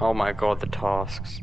Oh my god, the tasks.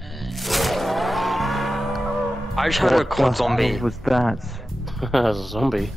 Uh, I just heard a What COD zombie. hell was that? As a zombie.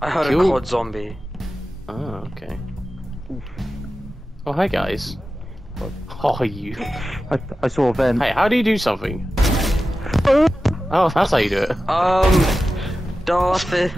I heard Kill- a COD zombie. Oh, okay. Oh, hi guys. Oh, you. I, I saw a vent. Hey, how do you do something? Oh, that's how you do it. Um, Darth. Uh,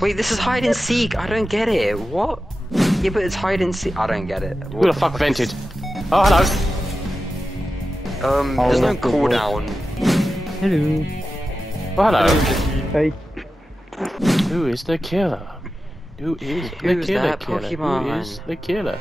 wait, this is hide and seek. I don't get it. What? Yeah, but it's hide and seek. I don't get it. Who the fuck vented? Oh, hello. Um, Oh, there's no cooldown. Hello. Oh, hello. Hey. Who is the killer? Who is the killer that killer? Who Pokemon? is the killer?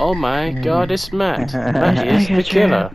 Oh my god, it's Matt. Matt is the killer.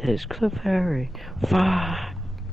It's Clefairy. Fuck.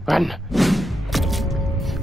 Run!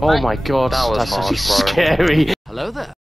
Oh my god, That was that's actually harsh, bro. scary. Hello there.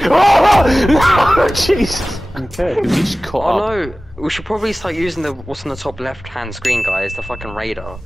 Oh! Jesus! Okay. You just caught Oh up. no, we should probably start using the what's on the top left-hand screen, guys. The fucking radar.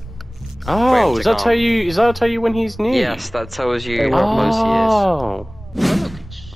Oh, Wait, does that tell you? Does that tell you when he's near? Yes, that tells you Hey, how close Oh, Oh, look, it's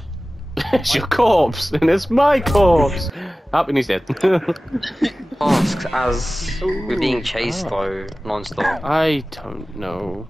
it's your corpse, and it's my corpse. Up and he's dead. he is. Tasks as we're being chased Oh. though, non-stop. I don't know.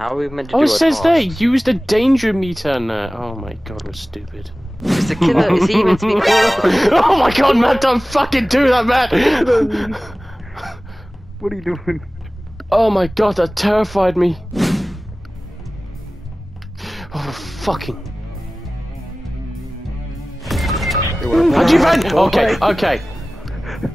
How are we meant to Oh, do it a says task? there, use the danger meter now. Oh my god, we're stupid. Is the killer? Is he meant to be? oh my god, Matt, don't fucking do that, Matt! What are you doing? oh my god, that terrified me. Oh, fucking. How'd you run? Oh, okay, okay.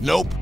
Nope.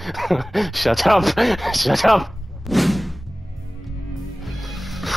Shut up! Shut up!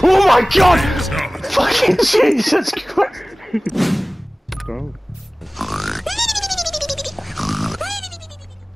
Oh my god! Fucking Jesus Christ!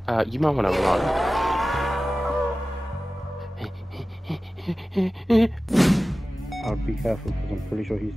Uh, you might want to run. I'll be careful because I'm pretty sure he's.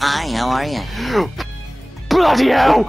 Hi, how are you? Bloody hell!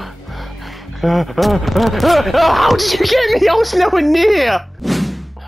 How did you get me? I was nowhere near!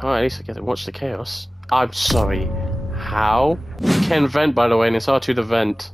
Oh, at least I get to watch the chaos. I'm sorry. How? Ken vent, by the way, and it's R2 the vent.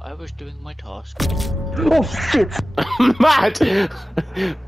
I was doing my task. Oh shit! Matt!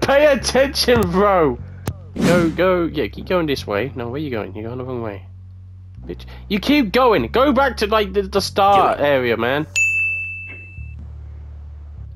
Pay attention, bro! Go, go, yeah, keep going this way. No, where you going? You're going the wrong way. Bitch. You keep going! Go back to, like, the, the start area, man.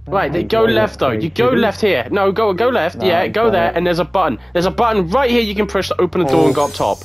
Right, they go left though. You go left here. No, go go left. No, Yeah, go go there, left. and there's a button. There's a button right here. You can push to open the door and go up oh. top.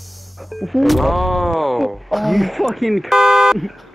Oh. You fucking.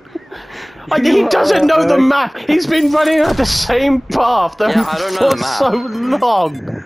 Like, he doesn't know the map. He's been running at the same path the- Yeah, I don't know for the map. so long.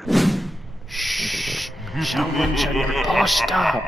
Shh. Someone's an imposter.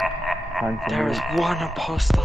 There is one imposter.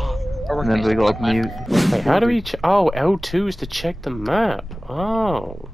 And then we got mute. Wait, how do we? Ch- oh, L2 is to check the map. Oh.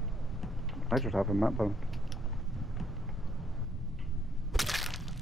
I just have a map phone.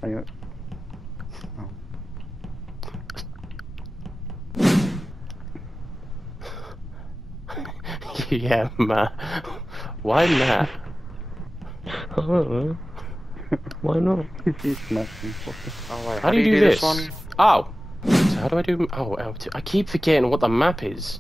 Hang on. Oh. yeah, Matt. Why Matt? Why not? He's smashing. Oh, wait, How, do you do, this? one? Oh. So how do I do? Oh, L2. I keep forgetting what the map is.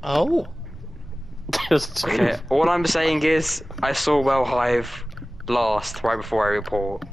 Oh. There's two. Okay, all I'm saying is I saw Well Hive last right before I report.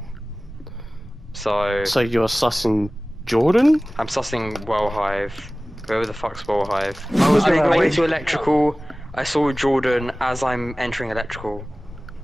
So So you're sussing Jordan? I'm sussing Well Hive. Whoever the fuck's Well Hive. I was making my way to electrical. I saw Jordan as I'm entering electrical,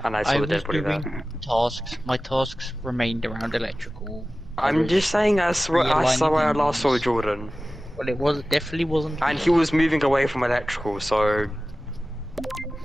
and I saw I the was dead body doing there. tasks. My tasks remained around electrical. I I'm just saying that's where I saw where I last saw. Jordan, Well, it was definitely wasn't. and he was moving away from electrical. So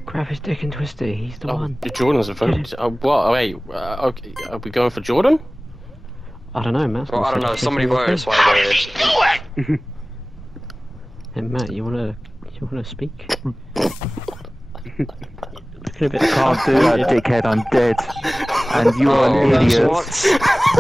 Grab his dick and twist it, he's the Oh, one. Jordan's a vote. Uh, what? Wait. Uh, okay. Are we going for Jordan? I don't know, Matt. well, I don't know. Somebody voted, so I voted. Hey, Matt, you wanna, you wanna speak? Looking a Can't do that, dickhead. I'm dead. And you are Oh, an idiot. what?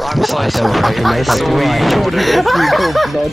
I'm so sorry. fucking I know, saw that's you, Jordan.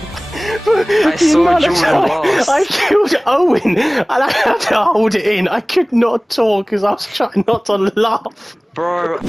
I saw amount Jordan time lost. I killed Owen and I had to hold it in. I could not talk because I was trying not to laugh. Bro,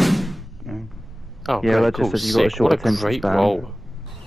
Oh, Yeah, great, that just cool, says you've got a short What a attention great span. roll.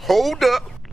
Or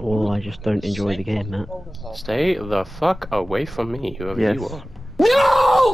oh, I just don't enjoy the game, Matt. Stay the fuck away from me, whoever Yes. you are. No,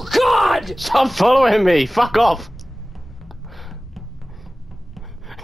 God! Stop following me. Fuck off.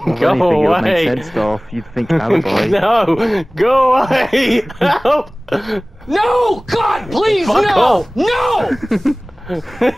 Well, Go anything, it would make away. sense, Darth. You'd think alibi. no, go away. Help. No! God, please, Fuck no! off. No!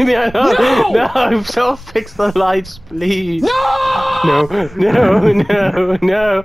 no, no, No! no, so fix the lights, please. No! No, no, no, no.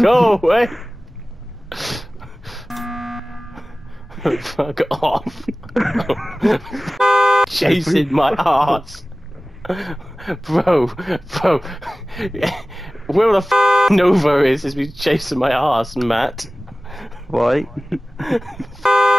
Go away. Fuck off. Chasing my ass. Bro, bro. Where the f Nova is, is me chasing my ass, Matt. Why?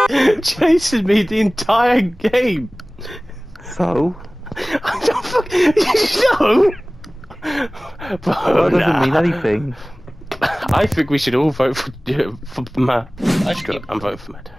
chasing me the entire game. So? I don't fuck. No. Bro, That doesn't nah. mean anything. I think we should all vote for for Matt. I. I'm voting for Matt.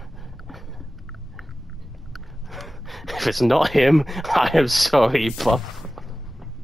If it's not him, I am sorry, but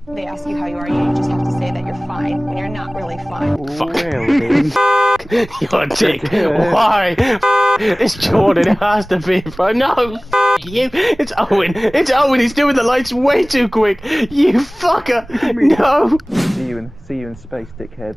They ask you how you are, you just have to say that you're fine when you're not really fine. fuck Really? you're dick. Why? It's Jordan. It has to be, bro. No, you. It's Owen. It's Owen. He's doing the lights way too quick. You fucker. No. see you in see you in space, dickhead.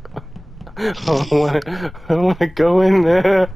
I wanna, I wanna go in there.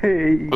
Hey.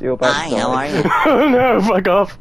You're about Hi, to how die. are you? Oh no, fuck off.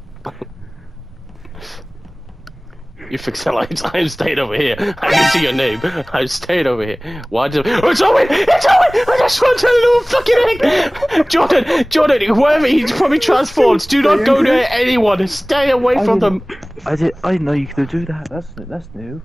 You fix the lights. I'm staying over here. I can see your name. I'm staying over here. Why do? Oh, it's Owen! It's Owen! I just want a little fucking egg. Jordan, Jordan, whoever he's probably transformed. Do not go near anyone. Stay away from them. I did. I didn't know you could do that. That's that's new.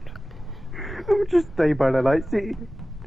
I'm just stay by the light.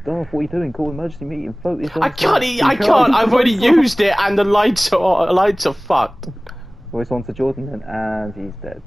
See, Darth, what are you doing? Call emergency meeting. Vote this. I can't. I can't. I've already used it, and the lights are lights are fucked. Voice on to Jordan then, and he's dead.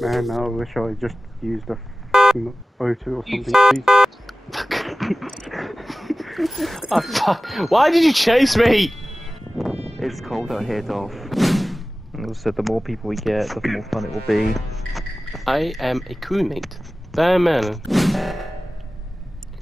man, I wish I just used a f***ing O2 or something. Oh, fuck. Why did you chase me? It's cold out here, Darth. As I said, the more people we get, the more fun it will be. I am a crewmate. Batman.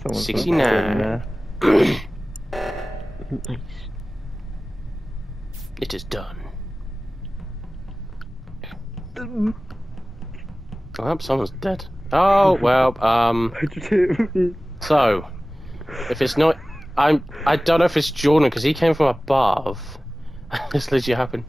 Someone's 69. Nice. It is done. Oh, someone's dead. Oh well. Um. So, if it's not, I'm. I don't know if it's Jordan because he came from above. this legit happened.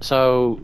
So,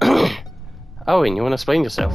Owen, you want to explain yourself?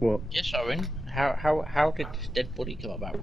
What? Yes, Owen. How how how did this dead body come about?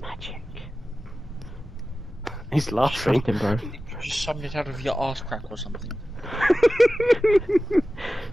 Magic. He's laughing. Trust him, bro. Just summoned it out of your ass crack or something.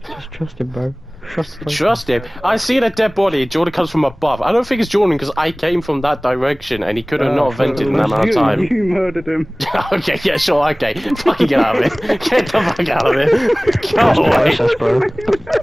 Just trust him, bro. Trust him. Trust him. I seen a dead body. Jordan comes from above. I don't think it's Jordan because I came from that direction and he could have ah, not vented in that amount of time. You murdered him. okay, yeah, sure, okay. Fucking get out of it. Get the fuck out of it. Go away. Process, bro.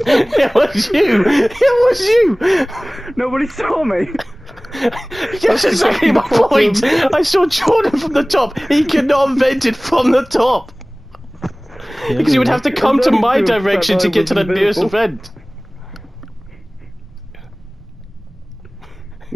It was you. It was you. Nobody saw me. yes, That's exactly my point. I saw Jordan from the top. He could not have vented from the top. Because he would have to come to my direction to get to the nearest vent.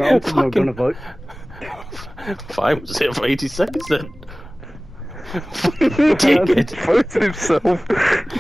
No, I'm not gonna vote. Fine, we'll sit for 80 seconds then. Dickhead. Voted himself.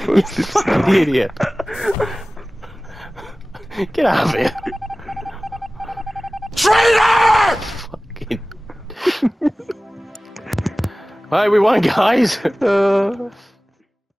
Voted himself. Fucking idiot. Get out of here. Traitor! Fucking. Right, we won, guys. Uh,